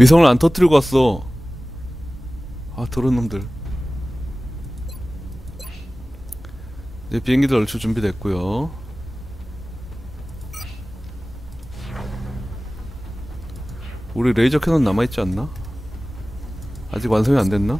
위성을 안 터뜨리고 왔어 아 더러운 놈들 이제 비행기들 얼추 준비됐고요 우리 레이저 캐논 남아있지 않나? 아직 완성이 안 됐나?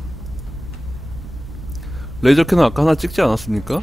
레이저 캐논 아까 하나 찍지 않았습니까?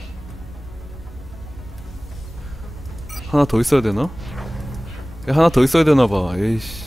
하나 더 있어야 되나? 야, 하나 더 있어야 되나봐 에이씨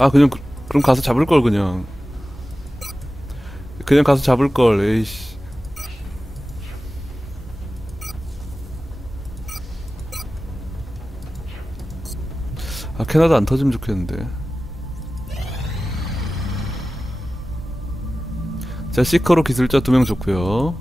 아 그냥 그, 그럼 가서 잡을 걸 그냥. 그냥 가서 잡을 걸 에이씨. 아 캐나다 안 터지면 좋겠는데. 자 시커로 기술자 두 명 좋고요.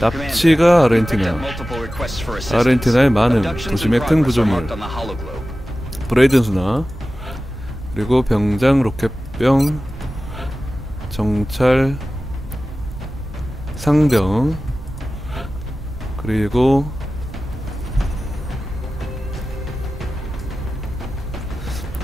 납치가 아르헨티나. 아르헨티나의 많은 도심의 큰 구조물 브레이든 수나 그리고 병장 로켓병 정찰 상병 그리고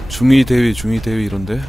중위 대위 중위 대위 이런데?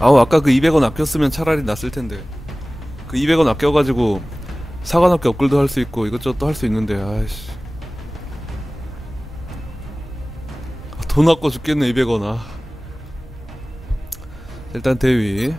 아우 아까 그 200원 아꼈으면 차라리 났을 텐데. 그 200원 아껴가지고 사관학교 업글도 할 수 있고 이것저것 할수 있는데 아이씨 돈 아껴 죽겠네 200원 아. 일단 대위.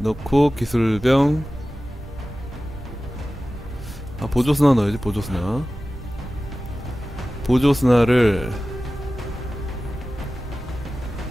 넣고 기술병. 아 보조스나 넣어야지 보조스나. 보조스나를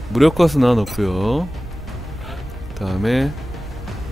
무력화스나 넣고요. 다음에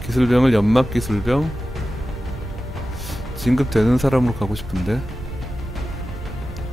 기술병을 연막 기술병. 진급되는 사람으로 가고 싶은데.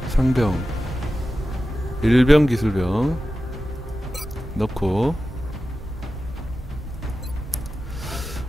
상병 일병 기술병 넣고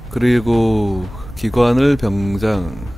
그리고 기관을 병장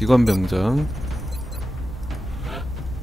기관 병장.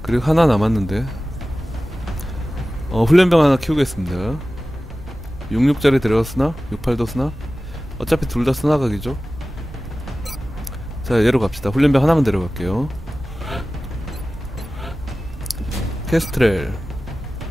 그리고 하나 남았는데. 어 훈련병 하나 키우겠습니다. 66짜리 들어갔으나? 68도 쓰나? 어차피 둘 다 쓰나각이죠? 자 얘로 갑시다. 훈련병 하나만 데려갈게요. 캐스트렐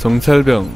정찰병.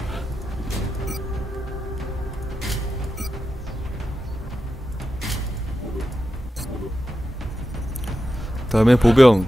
다음에 보병.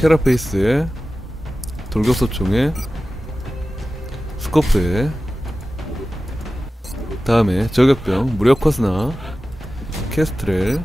캐라페이스에 돌격소총에 스코프에. 다음에 저격병 무력화스나 캐스트렐.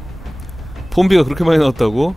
폼비가 그렇게 많이 나왔다고?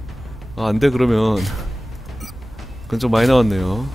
아 안돼 그러면 그건 좀 많이 나왔네요.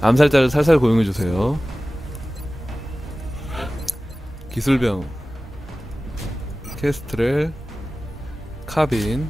암살자를 살살 고용해주세요. 기술병. 캐스트렐 카빈.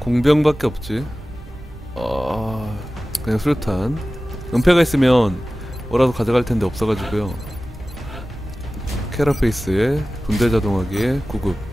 공병밖에 없지. 어... 그냥 수류탄. 은폐가 있으면 뭐라도 가져갈 텐데 없어가지고요. 캐라페이스에 분대 자동화기에 구급.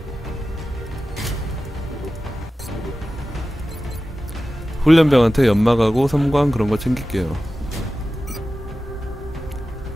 훈련병한테 연막하고 섬광 그런 거 챙길게요.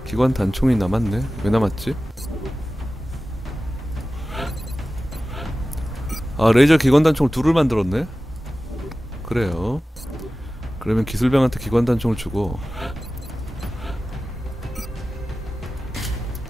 기관 단총이 남았네. 왜 남았지? 아 레이저 기관 단총을 둘을 만들었네. 그래요. 그러면 기술병한테 기관 단총을 주고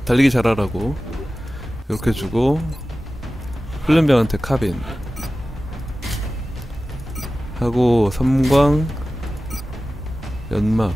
달리기 잘하라고 이렇게 주고 훈련병한테 카빈 하고 섬광 연막.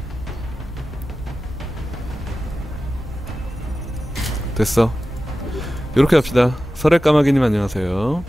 됐어. 이렇게 합시다. 설의 까마귀님 안녕하세요.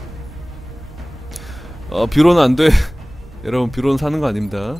어 뷰로는 안돼. 여러분 뷰로는 사는 거 아닙니다.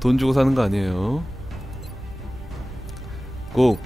돈 주고 사는 거 아니에요. 고.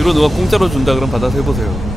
이거 누가 공짜로 준다 그럼 받아서 해보세요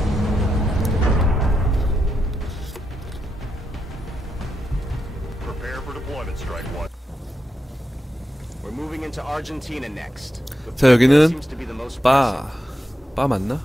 자 여기는 바. 바 맞나?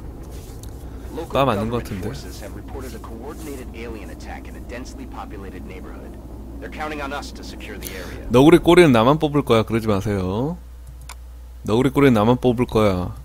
바 맞는 것 같은데. 너구리 꼬리는 나만 뽑을 거야 그러지 마세요 너구리 꼬리는 나만 뽑을 거야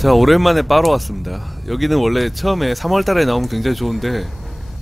자 오랜만에 빠로 왔습니다. 여기는 원래 처음에 3월달에 나오면 굉장히 좋은데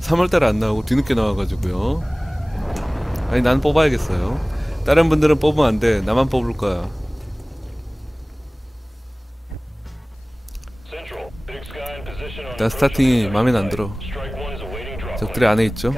3월달에 안 나오고 뒤늦게 나와가지고요. 아니 난 뽑아야겠어요. 다른 분들은 뽑으면 안돼. 나만 뽑을 거야. 나 스타팅이 마음에 안 들어. 적들이 안에 있죠.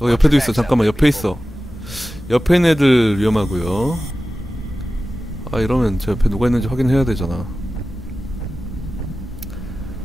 어 옆에도 있어. 잠깐만 옆에 있어. 옆에 있는 애들 위험하고요 아 이러면 저 옆에 누가 있는지 확인해야 되잖아.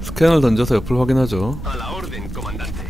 스캔을 던져서 옆을 확인하죠. comandante.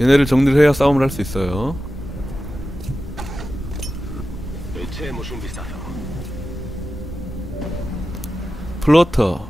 얘네를 정리를 해야 싸움을 할 수 있어요. 플로터.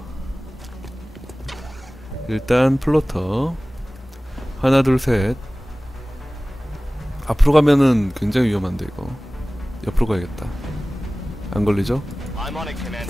일단 플로터. 하나 둘 셋. 앞으로 가면은 굉장히 위험한데 이거. 옆으로 가야겠다 안 걸리죠?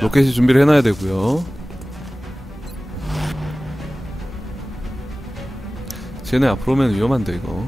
로켓이 준비를 해놔야 되고요. 쟤네 앞으로 오면 위험한데 이거.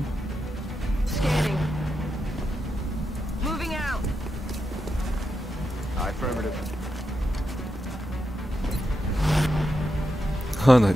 아나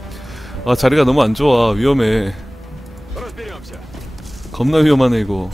아, 자리가 너무 안 좋아. 위험해. 겁나 위험하네 이거.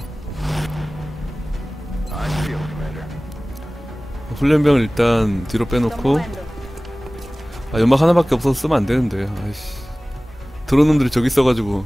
훈련병 일단 뒤로 빼놓고. 아 연막 하나밖에 없어서 쓰면 안 되는데. 아이씨. 드론 놈들이 저기 있어가지고.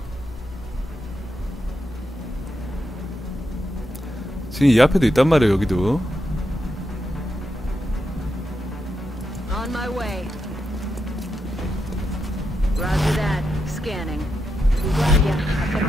지금 이 앞에도 있단 말이에요 여기도.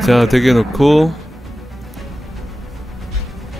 자 대기해 놓고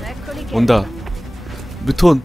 Eccoli che 온다. 뮤톤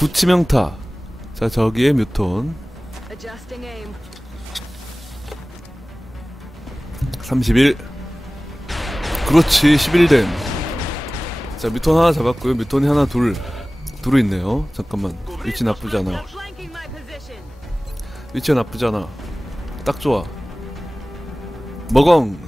구치명타. 자 저기에 뮤톤. Adjusting aim. 31 그렇지 11댐 자 뮤톤 하나 잡았고요. 뮤톤이 하나 둘. 둘이 있네요. 잠깐만. 위치 나쁘지 않아. Position. 위치가 나쁘지 않아. 딱 좋아. 먹엉.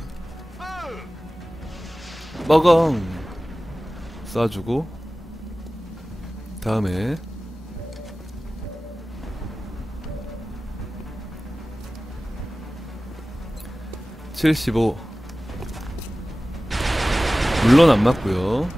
먹엉. 쏴주고. 다음에 칠십오. 물론 안 맞고요.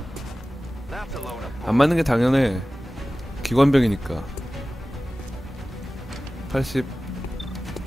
안 맞는 게 당연해. 기관병이니까. 80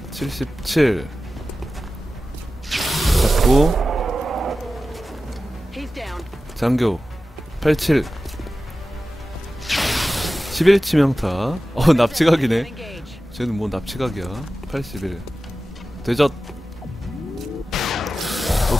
77 잡고. 장교 87 11 치명타. 어 납치각이네. 쟤는 뭐 납치각이야? 81 대젓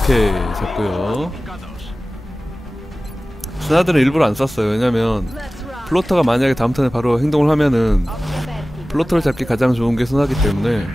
오케이 잡고요 스나드는 일부러 안 쐈어요 왜냐면. 플로터가 만약에 다음 턴에 바로 행동을 하면은. 플로터를 잡기 가장 좋은 게 스나기 때문에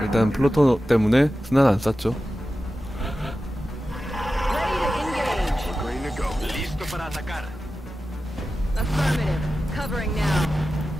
일단 플로터 때문에 스나는 안 쐈죠.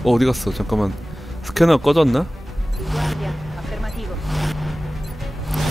어 어디 갔어 잠깐만 스캐너 꺼졌나?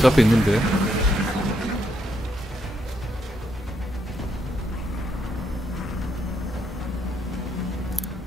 저 앞에 있는데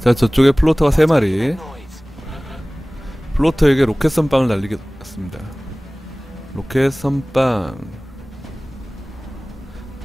자 저쪽에 플로터가 3마리 Noise. 플로터에게 로켓 선빵을 날리겠습니다 로켓 선빵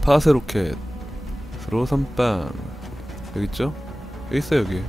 파세 로켓으로 선빵 여기 있죠? 여기 있어 여기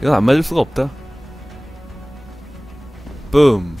이건 안 맞을 수가 없다 붐.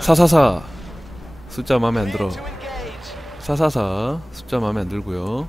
444 숫자 마음에 안 들어. 444 숫자 마음에 안 들고요.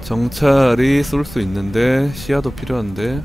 정찰이 쏠 수 있는데 시야도 필요한데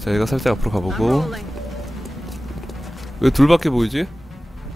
자 얘가 살짝 앞으로 가보고. 왜 둘밖에 보이지?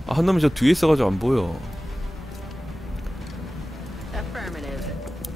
아, 한 놈이 저 뒤에 있어가지고 안 보여.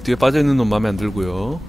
뒤에 빠져있는 놈 맘에 안 들고요.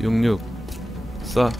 66 쏴.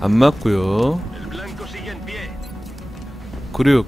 안 맞고요 El blanco sigue en pie. 96찍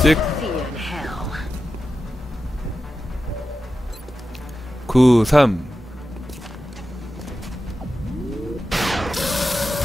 See you in hell. 93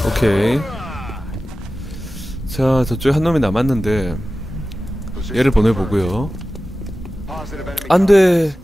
오케이 자 저쪽에 한 놈이 남았는데 얘를 보내보고요. Positive enemy 안돼.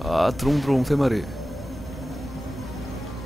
아 드롱드롱 세 마리.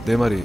네 마리.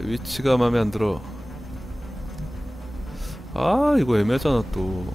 위치가 마음에 안 들어. 아 이거 애매하잖아 또.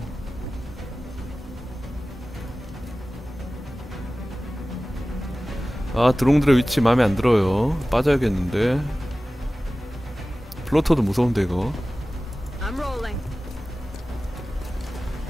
아 드롱들의 위치 마음에 안 들어요. 빠져야겠는데. 플로터도 무서운데 이거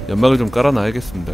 연막을 좀 깔아놔야겠습니다.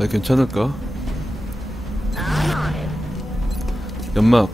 아 괜찮을까? 연막.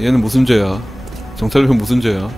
얘는 무슨 죄야? 정찰병 무슨 죄야?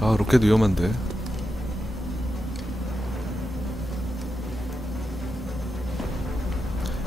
아 로켓 위험한데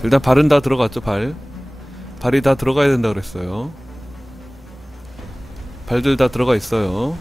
일단 발은 다 들어갔죠 발. 발이 다 들어가야 된다 그랬어요. 발들 다 들어가 있어요.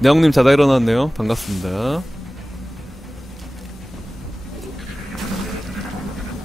내형님 자다 일어났네요. 반갑습니다.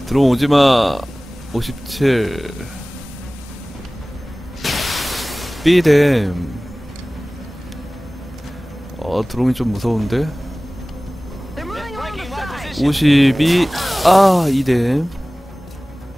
들어오지마 57 B댐 어 드롱이 좀 무서운데? They're moving along the side. 52 아, 2댐.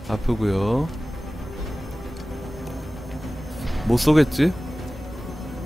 아프고요. 못 쏘겠지?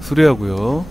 수리하고요.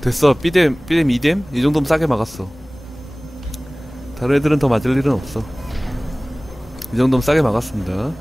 됐어 B댐 B댐 2댐? 이 정도면 싸게 막았어. 다른 애들은 더 맞을 일은 없어. 이 정도면 싸게 막았습니다.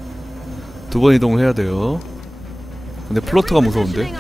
두 번 이동을 해야 돼요. 근데 플로터가 무서운데.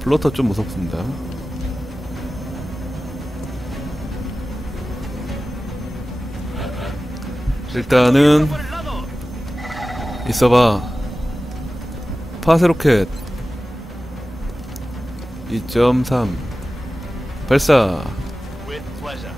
플로터 좀 무섭습니다 일단은. 있어봐 파세로켓 2.3 발사 With pleasure.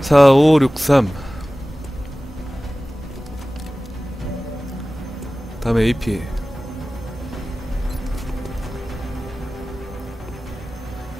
4563 다음에 AP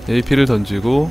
AP를 던지고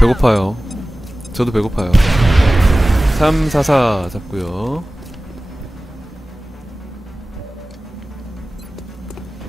배고파요. 저도 배고파요. 344 잡고요.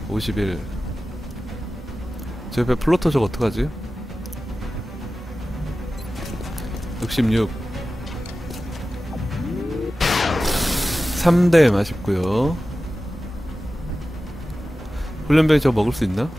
51 저 옆에 플로터 저거 어떡하지? 66 3대 맛있고요. 훈련병이 저거 먹을 수 있나?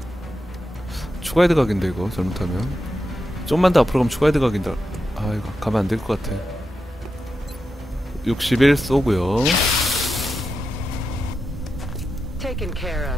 추가 헤드 각인데 이거 잘못하면 좀만 더 앞으로 가면 추가 헤드 각인다 아 이거 가면 안 될 것 같아. 61 쏘고요.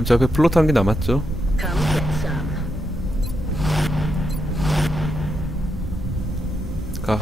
저 앞에 플로트 한 개 남았죠. 가.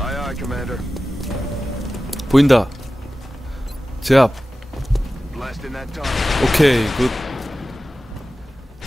보인다. 제압. 오케이 굿.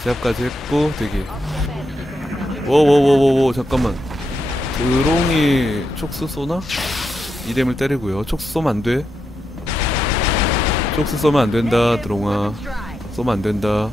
제압까지 했고 대기 워워워워워 잠깐만 드롱이 촉수 쏘나? 이뎀을 때리고요 촉수 쏘면 안돼 촉수 쏘면 안된다 드롱아. 쏘면 안된다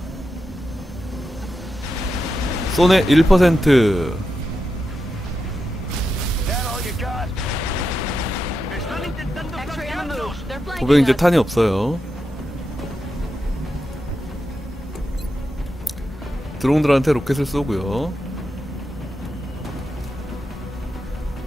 쏘네 1% That all you got? Están intentando X-ray on the move. flanquearnos. They're flanking 고백 이제. 탄이 없어요. 드롱들한테 로켓을 쏘고요.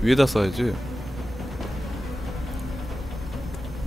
위에다 써야지.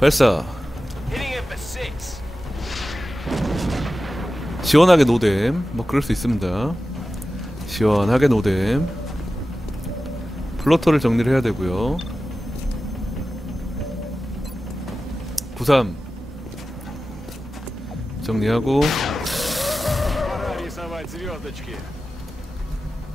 발사. 시원하게 노뎀 뭐 그럴 수 있습니다. 시원하게 노뎀 플로터를 정리를 해야 되고요. 93 정리하고.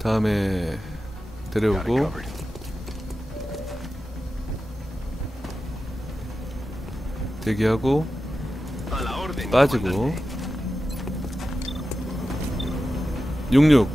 다음에 데려오고. 대기하고. 빠지고 comandante. 66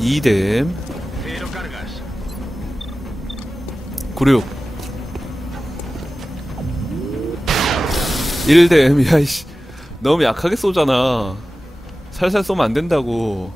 2댐 Cero cargas. 96 1댐 야이씨 너무 약하게 쏘잖아 살살 쏘면 안 된다고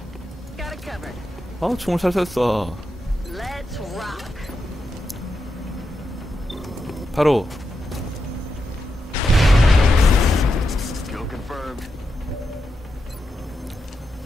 Got it covered. 아 총을 살살 쏴 바로.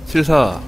74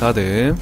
4댐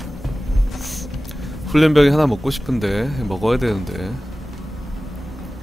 훈련병이 하나 먹고 싶은데 먹어야 되는데.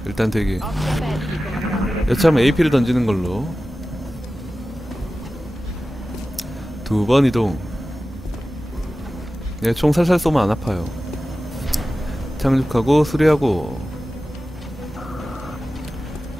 일단 대기. 여차하면 AP를 던지는 걸로. 두 번 이동. 네, 총 살살 쏘면 안 아파요 착륙하고 수리하고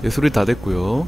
예, 수리 다 됐고요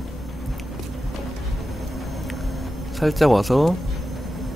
살짝 와서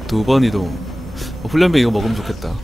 두 번 이동 어, 훈련병 이거 먹으면 좋겠다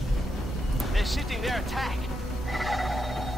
They're shifting their attack.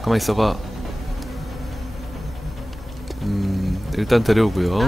가만 있어봐 음 일단 데려오고요.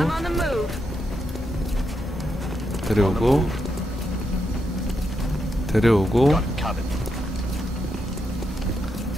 데려오고 데려오고.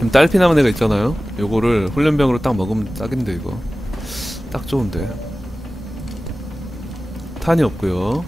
지금 딸피 남은 애가 있잖아요. 요거를 훈련병으로 딱 먹으면 딱인데 이거. 딱 좋은데. 탄이 없고요.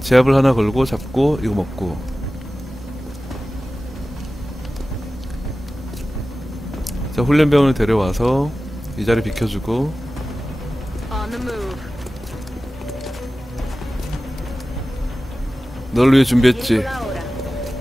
제압을 하나 걸고 잡고 이거 먹고. 자 훈련병을 데려와서 이 자리 비켜주고 널 위해 준비했지.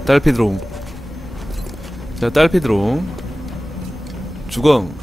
딸피 드롱 자 딸피 드롱 주광.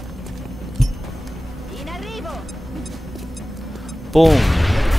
뽕.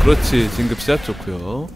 그렇지. 진급샷 좋고요.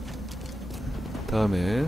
다음에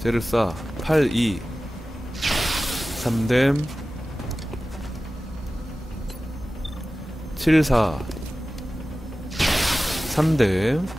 쟤를 쏴. 8, 2 3댐. 7, 4 3댐. I'm all out.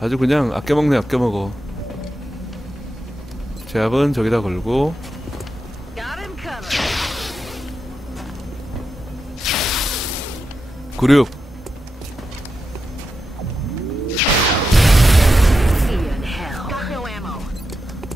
아주 그냥 아껴먹네 아껴먹어. 제압은 저기다 걸고. 구륙.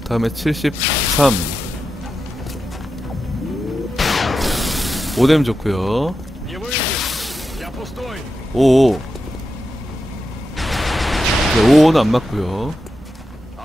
다음에 73 오뎀 좋구요. 오오. 네, 5호는 안 맞고요.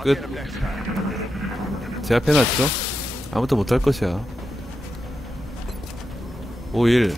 끝. 제 앞에 놨죠? 아무도 못할 것이야. 5, 1.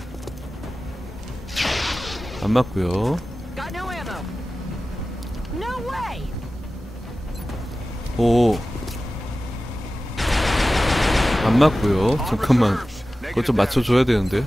안 맞고요. 5, 5. 안 맞고요. 잠깐만. 그것 좀 맞춰줘야 되는데.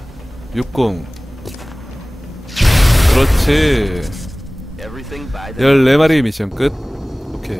60. 그렇지. 14마리 미션 끝. 오케이.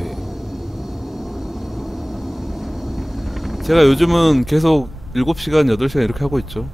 제가 요즘은 계속 7시간 8시간 이렇게 하고 있죠.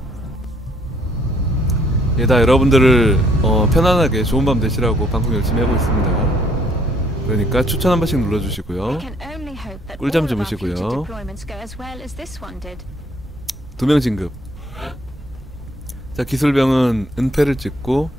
예, 다 여러분들을 어, 편안하게 좋은 밤 되시라고 방송 열심히 하고 있습니다. 그러니까 추천 한 번씩 눌러주시고요. 꿀잠 주무시고요. 두 명 진급. 자 기술병은 은폐를 찍고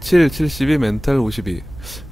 7, 72, 멘탈 52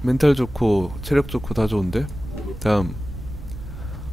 멘탈 좋고 체력 좋고 다 좋은데? 다음.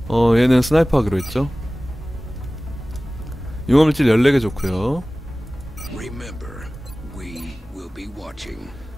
어 얘는 스나이퍼 하기로 했죠? 융화물질 14개 좋고요.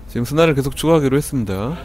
지금 스나를 계속 추가하기로 했습니다.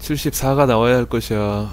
(74가) 나와야 할 것이야.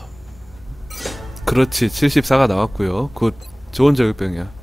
그렇지 (74가) 나왔고요. 굿 좋은 저격병이야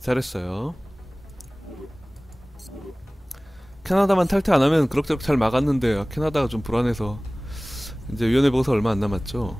잘했어요 캐나다만 탈퇴 안 하면 그럭저럭 잘 막았는데 아, 캐나다가 좀 불안해서 이제 위원회 보고서 얼마 안 남았죠.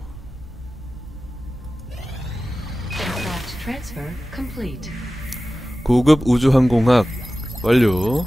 고급 우주항공학 완료.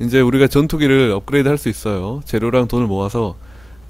이제 우리가 전투기를 업그레이드 할 수 있어요. 재료랑 돈을 모아서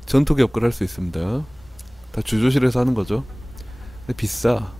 전투기 업그레이드 할 수 있습니다. 다 주조실에서 하는 거죠. 근데 비싸.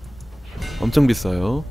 엄청 비싸요.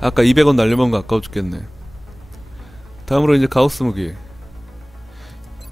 아까 200원 날려먹은 거 아까워 죽겠네. 다음으로 이제 가우스 무기.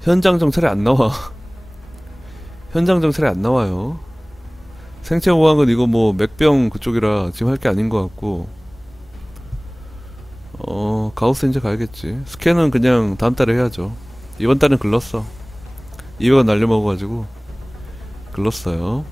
현장 정찰이 안 나와. 현장 정찰이 안 나와요. 생체 보항은 이거 뭐 맥병 그쪽이라 지금 할 게 아닌 것 같고. 어 가우스 이제 가야겠지. 스캔은 그냥 다음 달에 해야죠. 이번 달은 글렀어. 200원 날려먹어가지고 글렀어요.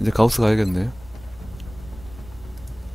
이제 가우스 가야겠네.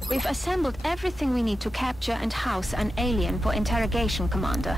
We've assembled everything we need to capture and house an alien for interrogation, Commander.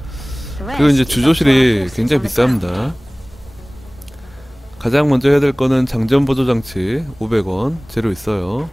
그리고 이제 주조실이 굉장히. 비쌉니다. 가장 먼저 해야 될 거는 장전 보조 장치 500원 재료 있어요.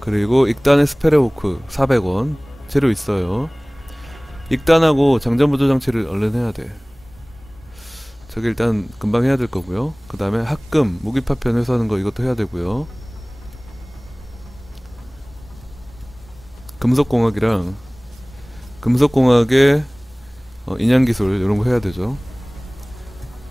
그리고 익단의 스페레호크 400원 재료 있어요. 익단하고 장전 보조 장치를 얼른 해야 돼. 저기 일단 금방 해야 될 거고요. 그 다음에 합금 무기 파편 회수하는 거 이것도 해야 되고요. 금속공학이랑 금속공학의 어, 인양기술 이런 거 해야 되죠.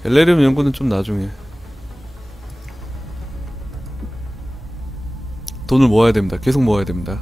엘레리움 연구는 좀 나중에. 돈을 모아야 됩니다. 계속 모아야 됩니다.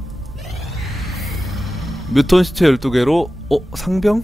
뮤톤 시체 12개로 어? 상병?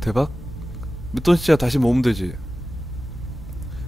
대박. 뮤톤 시체가 다시 모으면 되지.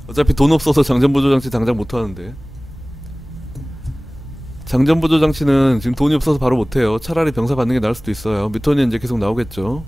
어차피 돈 없어서 장전보조 장치 당장 못 하는데. 장전보조 장치는 지금 돈이 없어서 바로 못 해요. 차라리 병사 받는 게 나을 수도 있어요. 뮤톤이 이제 계속 나오겠죠.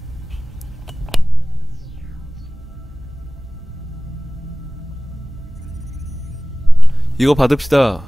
이거 받읍시다.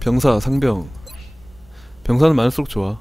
병사, 상병. 병사는 많을수록 좋아.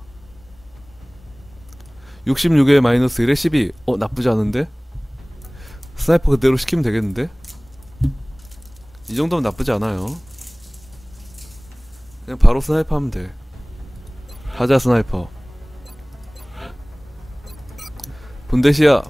66에 마이너스 1에 12. 어, 나쁘지 않은데? 스나이퍼 그대로 시키면 되겠는데? 이 정도면 나쁘지 않아요. 그냥 바로 스나이퍼 하면 돼. 하자 스나이퍼. 분대시야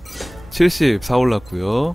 74 올랐고요.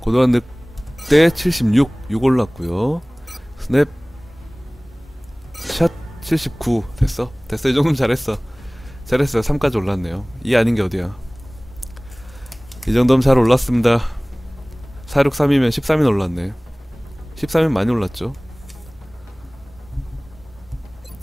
고도한 늑대 76, 6 올랐고요. 스냅 샷 79 됐어? 됐어 이 정도면 잘했어. 잘했어요. 3까지 올랐네요. 이 아닌 게 어디야? 이 정도면 잘 올랐습니다. 463이면 13이 올랐네. 13이면 많이 올랐죠.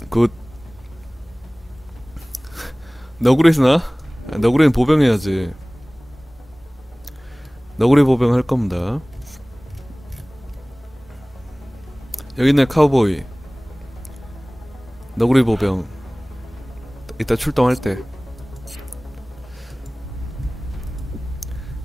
굿. 너구리 쓰나? 아, 너구리는 보병해야지. 너구리 보병 할 겁니다. 여기 있네 카우보이. 너구리 보병. 이따 출동할 때.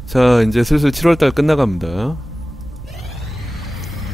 자, 이제 슬슬 7월달 끝나갑니다.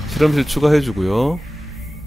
실험실 추가해주고요.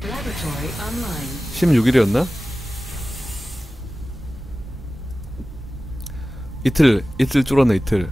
Laboratory online. 16일이었나? 이틀, 이틀 줄었네, 이틀.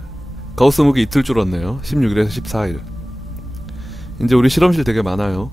가우스 무기 이틀 줄었네요. 16일에서 14일. 이제 우리 실험실 되게 많아요.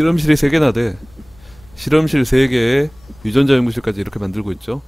실험실이 3개나 돼. 실험실 3개에 유전자 연구실까지 이렇게 만들고 있죠.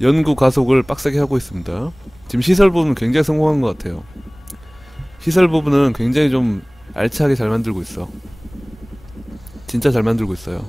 연구 가속을 빡세게 하고 있습니다. 지금 시설 부분은 굉장히 성공한 것 같아요. 시설 부분은 굉장히 좀 알차게 잘 만들고 있어. 진짜 잘 만들고 있어요.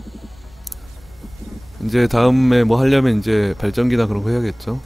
이제 다음에 뭐 하려면 이제 발전기나 그런 거 해야겠죠.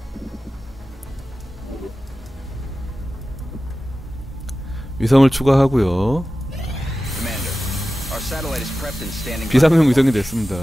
위성을 추가하고요. 비상용 위성이 됐습니다.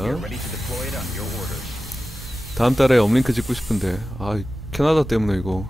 다음 달에 업링크 짓고 싶은데 아 캐나다 때문에 이거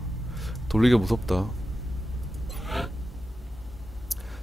돌리기 무섭다.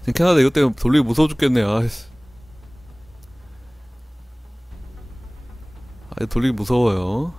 지금 캐나다 이것 때문에 돌리기 무서워 죽겠네. 아이씨. 아 돌리기 무서워요.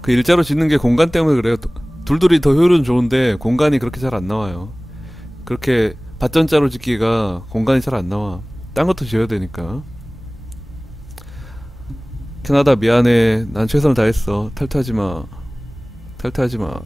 그 일자로 짓는 게 공간 때문에 그래요. 도- 둘둘이 더 효율은 좋은데 공간이 그렇게 잘 안 나와요. 그렇게 밭전자로 짓기가 공간이 잘 안 나와. 딴 것도 지어야 되니까. 캐나다 미안해. 난 최선을 다했어. 탈퇴하지 마. 탈퇴하지 마.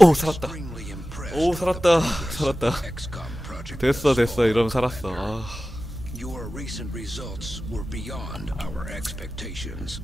오, 살았다. 오, 살았다. 살았다. 됐어, 됐어. 이러면 살았어. 아, recent results were beyond our expectations.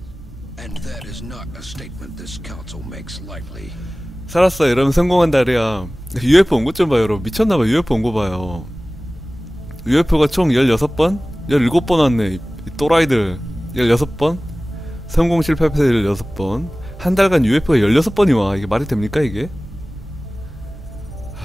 And that is not a statement this council makes lightly. 살았어. 이러면 성공한 달이야. UFO 온 것 좀 봐요, 여러분. 미쳤나봐. UFO 온 거 봐요. UFO가 총 16번? 17번 왔네. 이, 이 또라이들. 16번? 성공 실패 패 16번. 한 달간 UFO가 16번이 와. 이게 말이 됩니까, 이게?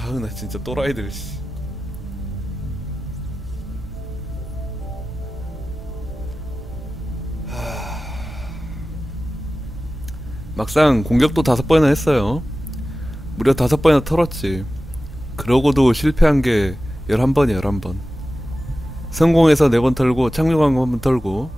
아우, 나 진짜 또라이들, 씨. 막상 공격도 다섯 번이나 했어요. 무려 다섯 번이나 털었지. 그러고도 실패한 게 열한 번이야, 열한 번. 성공해서 네 번 털고 착륙한 거 한 번 털고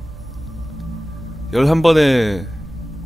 열한 번에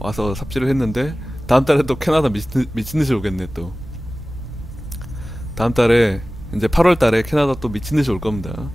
와서 삽질을 했는데 다음 달에 또 캐나다 미친, 미친 듯이 오겠네 또. 다음 달에 이제 8월 달에 캐나다 또 미친 듯이 올 겁니다.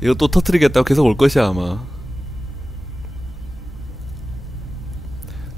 이거 또 터트리겠다고 계속 올 것이야 아마.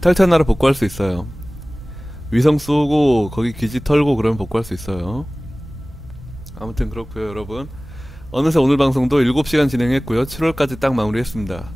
탈퇴한 나라 복구할 수 있어요. 위성 쏘고 거기 기지 털고 그러면 복구할 수 있어요. 아무튼 그렇고요 여러분. 어느새 오늘 방송도 7시간 진행했고요. 7월까지 딱 마무리했습니다.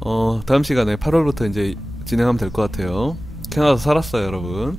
어 다음 시간에 8월부터 이제 진행하면 될 것 같아요. 캐나다 살았어요 여러분.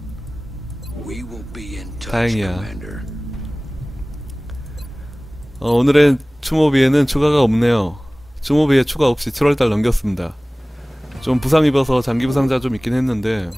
다행이야. 어, 오늘의 추모비에는 추가가 없네요. 추모비에 추가 없이 7월달 넘겼습니다. 좀 부상 입어서 장기 부상자 좀 있긴 했는데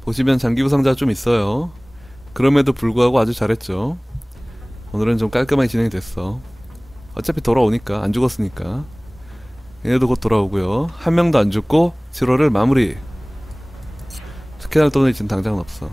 보시면 장기 부상자 좀 있어요. 그럼에도 불구하고 아주 잘했죠. 오늘은 좀 깔끔하게 진행이 됐어. 어차피 돌아오니까 안 죽었으니까. 얘네도 곧 돌아오고요. 한 명도 안 죽고 7월을 마무리. 스캔할 돈이 지금 당장은 없어.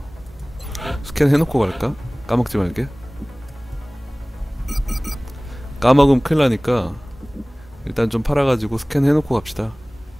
스캔 해놓고 갈까? 까먹지 말게. 까먹으면 큰일 나니까 일단 좀 팔아가지고 스캔 해놓고 갑시다.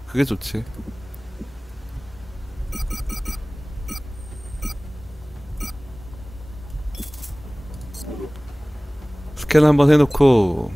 그게 좋지. 스캔 한번 해놓고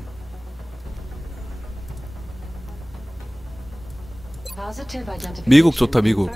미국 좋다, 미국.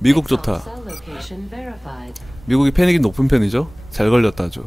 미국 좋다. 미국이 패닉이 높은 편이죠? 잘 걸렸다 아주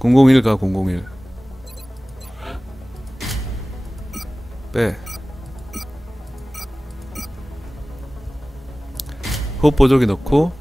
001가 001 빼 호흡 보조기 넣고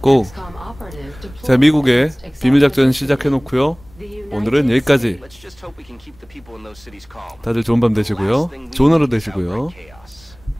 고! 자 against 비밀작전 시작해놓고요 오늘은 여기까지. 다들 좋은 밤 되시고요 좋은 하루 되시고요.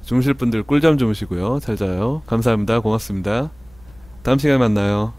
주무실 분들 꿀잠 주무시고요 잘 자요 감사합니다 고맙습니다 다음 시간에 만나요